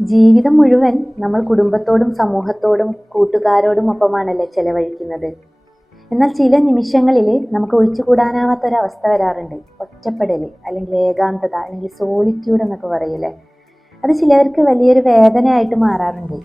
ജീവിതം മുഴുവൻ നമ്മൾ കുടുംബത്തോടും സമൂഹത്തോടും കൂട്ടുകാരോടും ഒപ്പമാണല്ലേ ചെലവഴിക്കുന്നത്. എന്നാൽ ചില നിമിഷങ്ങളിൽ നമുക്ക് ഒഴിച്ചുകൂടാനാവാത്ത ഒരു അവസ്ഥ വരാറുണ്ട്. ഒറ്റപ്പെടൽ അല്ലെങ്കിൽ ഏകാന്തത അല്ലെങ്കിൽ സോളിറ്റ്യൂഡ് എന്നൊക്കെ പറയില്ലേ അത് ചിലവർക്ക് വലിയൊരു വേദനയായിട്ട് മാറാറുണ്ട്.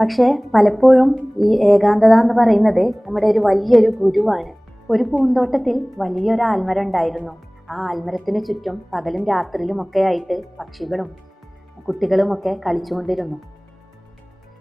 പക്ഷേ പലപ്പോഴും ഈ ഏകാന്തത എന്ന് പറയുന്നത് നമ്മുടെ ഒരു വലിയൊരു ഗുരുവാണ്. ഒരു പൂന്തോട്ടത്തിൽ വലിയൊരു ആൽമരം ഉണ്ടായിരുന്നു. ആ ആൽമരത്തിന് ചുറ്റും പകലും രാത്രിയിലും ഒക്കെ ആയിട്ട് പക്ഷികളും കുട്ടികളുമൊക്കെ കളിച്ചുകൊണ്ടിരുന്നു.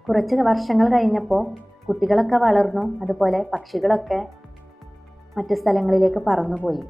കുറച്ച് വർഷങ്ങൾ കഴിഞ്ഞപ്പോൾ കുട്ടികളൊക്കെ വളർന്നു. അതുപോലെ പക്ഷികളൊക്കെ മറ്റു സ്ഥലങ്ങളിലേക്ക് പറന്നുപോയി.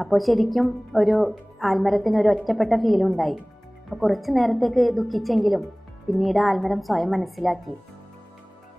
അപ്പോൾ ശരിക്കും ഒരു ആൽമരത്തിന് ഒരു ഒറ്റപ്പെട്ട ഫീലുണ്ടായി അപ്പോൾ കുറച്ച് നേരത്തേക്ക് ദുഃഖിച്ചെങ്കിലും പിന്നീട് ആൽമരം സ്വയം മനസ്സിലാക്കി.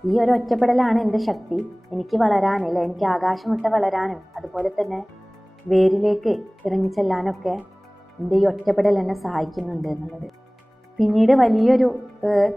ഈ ഒരു ഒറ്റപ്പെടലാണ് എന്റെ ശക്തി. എനിക്ക് വളരാനില്ല എനിക്ക് ആകാശമുട്ട വളരാനും അതുപോലെ തന്നെ വേരിലേക്ക് ഇറങ്ങിച്ചെല്ലാനൊക്കെ എന്റെ ഈ ഒറ്റപ്പെടൽ എന്നെ സഹായിക്കുന്നുണ്ട് എന്നുള്ളത്. പിന്നീട് വലിയൊരു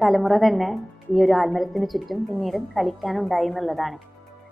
തലമുറ തന്നെ ഈ ഒരു ആൽമരത്തിന് ചുറ്റും പിന്നീട് കളിക്കാനുണ്ടായി എന്നുള്ളതാണ്.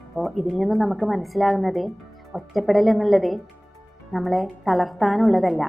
അപ്പോൾ ഇതിൽ നിന്ന് നമുക്ക് മനസ്സിലാകുന്നത് ഒറ്റപ്പെടൽ എന്നുള്ളത് നമ്മളെ തളർത്താനുള്ളതല്ല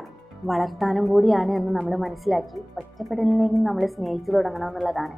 വളർത്താനും കൂടിയാണ് എന്ന് നമ്മൾ മനസ്സിലാക്കി ഒറ്റപ്പെടലിനെയും നമ്മൾ സ്നേഹിച്ചു തുടങ്ങണം എന്നുള്ളതാണ്.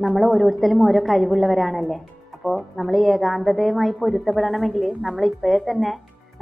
നമ്മൾ ഓരോരുത്തരും ഓരോ കഴിവുള്ളവരാണല്ലേ? അപ്പോൾ നമ്മൾ ഏകാന്തതയുമായി പൊരുത്തപ്പെടണമെങ്കിൽ നമ്മൾ ഇപ്പോഴേ തന്നെ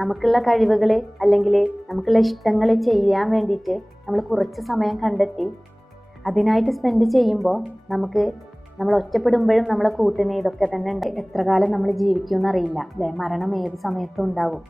നമുക്കുള്ള കഴിവുകൾ അല്ലെങ്കിൽ നമുക്കുള്ള ഇഷ്ടങ്ങൾ ചെയ്യാൻ വേണ്ടിയിട്ട് നമ്മൾ കുറച്ച് സമയം കണ്ടെത്തി. അതിനായിട്ട് സ്പെൻഡ് ചെയ്യുമ്പോൾ നമുക്ക് നമ്മൾ ഒറ്റപ്പെടുമ്പോഴും നമ്മളെ കൂട്ടിന് ഇതൊക്കെ തന്നെ ഉണ്ട്. എത്ര കാലം നമ്മൾ ജീവിക്കുമെന്ന് അറിയില്ല അല്ലേ? മരണം ഏത് സമയത്തും ഉണ്ടാവും.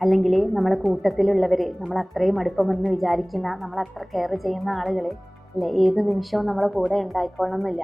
അല്ലെങ്കിൽ നമ്മളെ കൂട്ടത്തിലുള്ളവർ നമ്മൾ അത്രയും അടുപ്പമെന്ന് വിചാരിക്കുന്ന നമ്മൾ അത്ര കെയർ ചെയ്യുന്ന ആളുകൾ അല്ലേ? ഏത് നിമിഷവും നമ്മളെ കൂടെ ഉണ്ടായിക്കൊള്ളണമെന്നില്ല.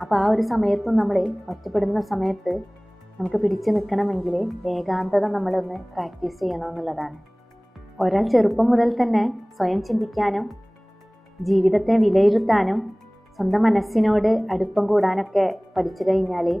അപ്പോൾ ആ ഒരു സമയത്തും നമ്മൾ ഒറ്റപ്പെടുന്ന സമയത്ത് നമുക്ക് പിടിച്ചു നിൽക്കണമെങ്കിൽ ഏകാന്തത നമ്മളൊന്ന് പ്രാക്ടീസ് ചെയ്യണമെന്നുള്ളതാണ്. ഒരാൾ ചെറുപ്പം മുതൽ തന്നെ സ്വയം ചിന്തിക്കാനും ജീവിതത്തെ വിലയിരുത്താനും സ്വന്തം മനസ്സിനോട് അടുപ്പം കൂടാനൊക്കെ പഠിച്ചു കഴിഞ്ഞാൽ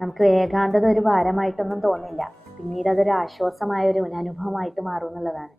നമുക്ക് ഏകാന്തത ഒരു ഭാരമായിട്ടൊന്നും തോന്നില്ല. പിന്നീട് അതൊരു ആശ്വാസമായ ഒരു അനുഭവമായിട്ട് മാറും എന്നുള്ളതാണ്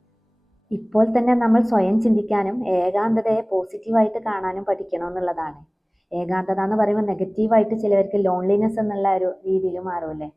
ഇപ്പോൾ തന്നെ നമ്മൾ സ്വയം ചിന്തിക്കാനും ഏകാന്തതയെ പോസിറ്റീവായിട്ട് കാണാനും പഠിക്കണം എന്നുള്ളതാണ് ഏകാന്തത എന്ന് പറയുമ്പോൾ നെഗറ്റീവായിട്ട് ചിലവർക്ക് ലോൺലിനെസ് എന്നുള്ള ഒരു രീതിയിൽ മാറുമല്ലേ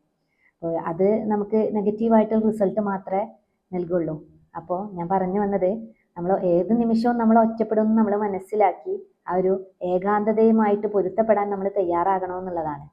അപ്പോൾ അത് നമുക്ക് നെഗറ്റീവായിട്ടുള്ള റിസൾട്ട് മാത്രമേ നൽകുള്ളൂ. അപ്പോൾ ഞാൻ പറഞ്ഞു വന്നത് നമ്മൾ ഏത് നിമിഷവും നമ്മൾ ഒറ്റപ്പെടുമെന്ന് നമ്മൾ മനസ്സിലാക്കി ആ ഒരു ഏകാന്തതയുമായിട്ട് പൊരുത്തപ്പെടാൻ നമ്മൾ തയ്യാറാകണമെന്നുള്ളതാണ്.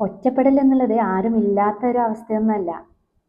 ഒറ്റപ്പെടൽ എന്നുള്ളത് ആരും ഇല്ലാത്ത ഒരു അവസ്ഥയൊന്നുമല്ല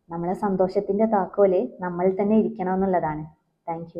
നമ്മളെ സന്തോഷത്തിന്റെ താക്കോൽ നമ്മൾ തന്നെ ഇരിക്കണം എന്നുള്ളതാണ് താങ്ക്